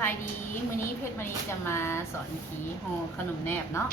บายดีมื้อนี้เพชรมณีจะมาสอนวิธีห่อขนมแนบเนาะ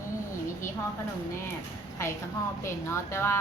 นี่วิธีห่อขนมแนบไข่ก็ห่อเป็นเนาะแต่ว่า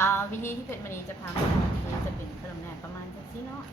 อ่าวิธีที่เพชรมณีจะพามาคือจะเป็นขนมแนบประมาณจังซี่เนาะ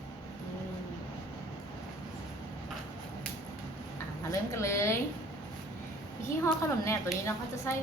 อืมอะมาเริ่มกันเลย วิธีห่อขนมแนบตัวนี้เนาะเขาจะใส่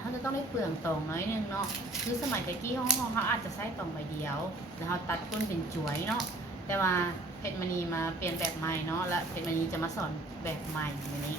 เขาจะต้องได้เปลืองตองน้อยนึงเนาะคือสมัยตะกี้ห่อเขาอาจจะใส่ตองใบเดียว แล้วเขาตัดก้นเป็นจวยเนาะ แต่ว่าเพชรมณีมาเปลี่ยนแบบใหม่เนาะและเพชรมณีจะมาสอนแบบใหม่ตัวนี้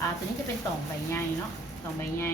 อ่าตัวนี้จะเป็นต่องใบใหญ่เนาะต่องใบใหญ่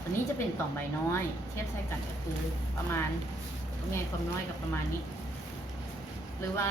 ตัวนี้จะเป็นต่องใบน้อย เทียบใช้กันก็คือประมาณความใหญ่ความน้อยกับประมาณนี้ หรือว่า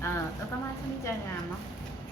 เอ่อประมาณเท่านี้จะงามเนาะ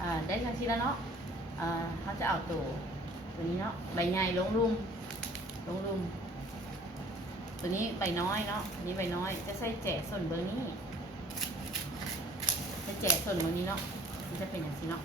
อ่าได้ทันทีแล้วเนาะเอ่อเขาจะเอาตัวตัวนี้เนาะใบใหญ่ลงรุมลงรุม ตัวนี้ใบน้อยเนาะอันนี้ใบน้อย จะใส่แจกส่วนเบอร์นี้จะแจกส่วนเบอร์นี้เนาะมันจะเป็นอย่างนี้เนาะ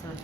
ส่วน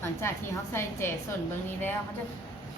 หลังจากที่เขาใส่แจกส่วนเบอร์นี้แล้วเขาจะ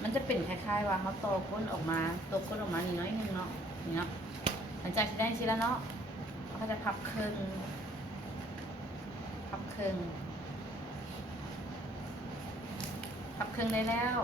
มันจะเป็นคล้ายๆว่าเขาโตก้นออกมาโตก้นออกมานีน้อยนึงเนาะนี่เนาะหลังจากที่ได้ชิ้นแล้วเนาะเขาจะพับครึ่งพับครึ่ง พับเครื่องได้แล้ว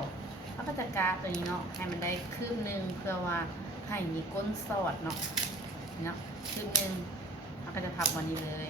เขาก็จะกาตัวนี้เนาะให้มันได้คืบหนึ่งเพื่อว่าให้มีก้นสอดเนาะเนาะคืบหนึ่งเขาก็จะพับวันนี้เลย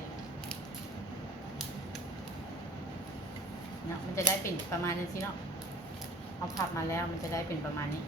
เนาะมันจะได้เป็นประมาณนี้สิเนาะเอาพับมาแล้วมันจะได้เป็นประมาณนี้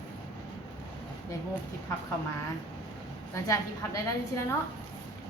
ในรูปที่พับเข้ามา หลังจากที่พับได้แล้วทีแล้วเนาะ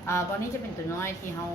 อ่าบอลนี้จะเป็นตัวน้อยที่เขา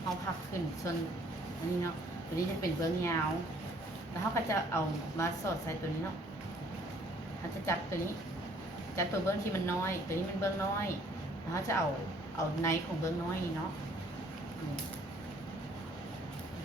เขาพับขึ้นส่วนอันนี้เนาะตัวนี้จะเป็นเบื้องยาว แล้วเขาก็จะเอามาสอดใส่ตัวนี้เนาะเขาจะจับตัวนี้ จับตัวเบื้องที่มันน้อย ตัวนี้มันเบื้องน้อย แล้วเขาจะเอาเอาในของเบื้องน้อยเนาะ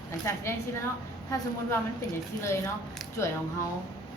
หลังจากที่ได้ที่แล้วเนาะ ถ้าสมมติว่ามันเป็นอย่างที่เลยเนาะจ่วยของเขา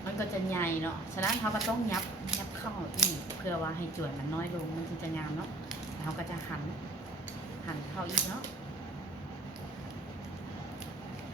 มันก็จะใหญ่เนาะ ฉะนั้นเขาก็ต้องยับยับเข้าอีก เพื่อว่าให้จ่วยมันน้อยลง มันจึงจะงามเนาะแล้วเขาก็จะหัน หันเข้าอีกเนาะ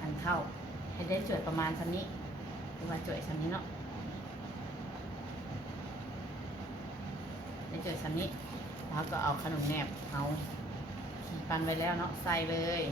หันเข้า ให้ได้จวยประมาณชั้นนี้หรือว่าจวยชั้นนี้เนาะได้จวยชั้นนี้แล้วก็เอาขนมแนบเอาขีปันไว้แล้วเนาะใส่เลย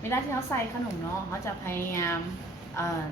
เวลาที่เขาใส่ขนมเนาะเขาจะพยายามเอ่อ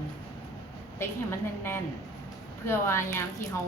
ติ๊กให้มันแน่นๆ เพื่อว่ายามที่เขา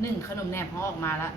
หนึ่งขนมแนบเขาออกมาละ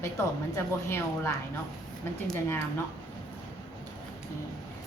ใบตองมันจะโบเฮลหลายเนาะมันจึงจะงามเนาะ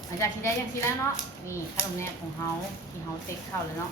หลังจากที่ได้อย่างที่แล้วเนาะนี่ขนมแนบของเขาที่เขาเต็กเข้าเลยเนาะ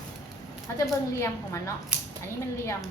เขาจะเบิ่งเหลี่ยมของมันเนาะอันนี้มันเหลี่ยม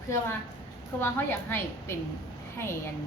เพื่อว่าเพื่อว่าเขาอยากให้เป็นให้อัน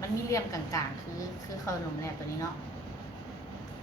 มันมีเหลี่ยมกลางๆ คือคือขนมแนบตัวนี้เนาะ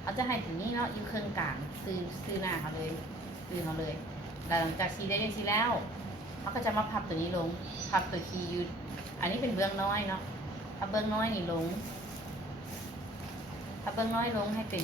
เขาจะให้ถึงนี้เนาะอยู่เครื่องกลางซื้อซื้อหน้าเขาเลยซื้อเขาเลยแล้วหลังจากที่ได้อย่างที่แล้วเขาก็จะมาพับตัวนี้ลงพับตัวคีย์อยูอันนี้เป็นเบื้องน้อยเนาะพับเบื้องน้อยนี่ลงพับเบื้องน้อยลงให้เป็น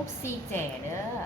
พวกซีแจ่เด้อ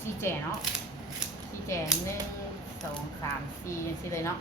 ซีแจ่เนาะซีแจ่หนึ่งสองสามสี่ซีเลยเนาะ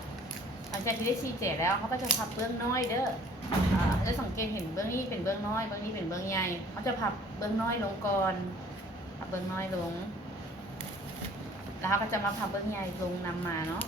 หลังจากที่ได้ซีแจ่แล้วเขาก็จะพับเบื้องน้อยเด้ออ่าจะสังเกตเห็นเบื้องนี้เป็นเบื้องน้อย เบื้องนี้เป็นเบื้องใหญ่เขาจะพับเบื้องน้อยลงก่อนพับเบื้องน้อยลง แล้วเขาก็จะมาพับเบื้องใหญ่ลงนำมาเนาะ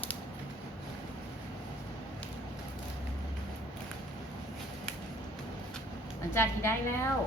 หลังจากที่ได้แล้ว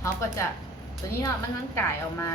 เขาก็จะตัวนี้เนาะมันมันก่ออกมา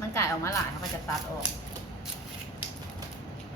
มันไก่ออกมาหลายเขาก็จะตัดออก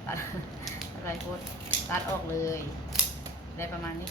ตัดอะไรโคตรตัดออกเลย ได้ประมาณนี้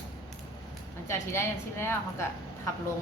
หลังจากที่ได้อย่างที่แล้วเขาก็พับลง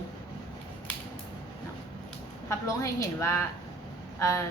พับลงให้เห็นว่าเอ่อ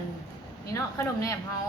นี่เนาะขนมแนบเขา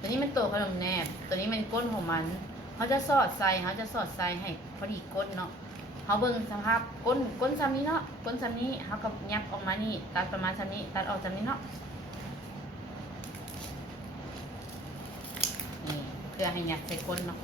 ตัวนี้มันตัวขนมแนบ ตัวนี้มันก้นของมันเขาจะสอดใส่เขาจะสอดใส่ให้พอดีก้นเนาะ เขาเบิ่งสภาพก้นก้นซ้ำนี้เนาะก้นซ้ำนี้เขาก็ยับออกมานี่ตัดประมาณซ้ำนี้ ตัดออกซ้ำนี้เนาะนี่เพื่อให้ยัดใส่ก้นเนาะ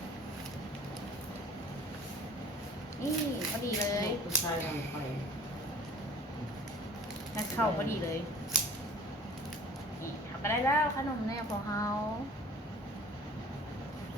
นี่พอดีเลยผู้ชายทำไปยัดเข้าพอดีเลยนี่ทำไปได้แล้วขนมแนบของเขา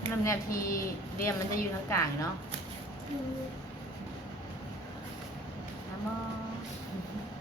ขนมแนบทีเดียมมันจะอยู่ทางกลางเนาะ น้ำมอ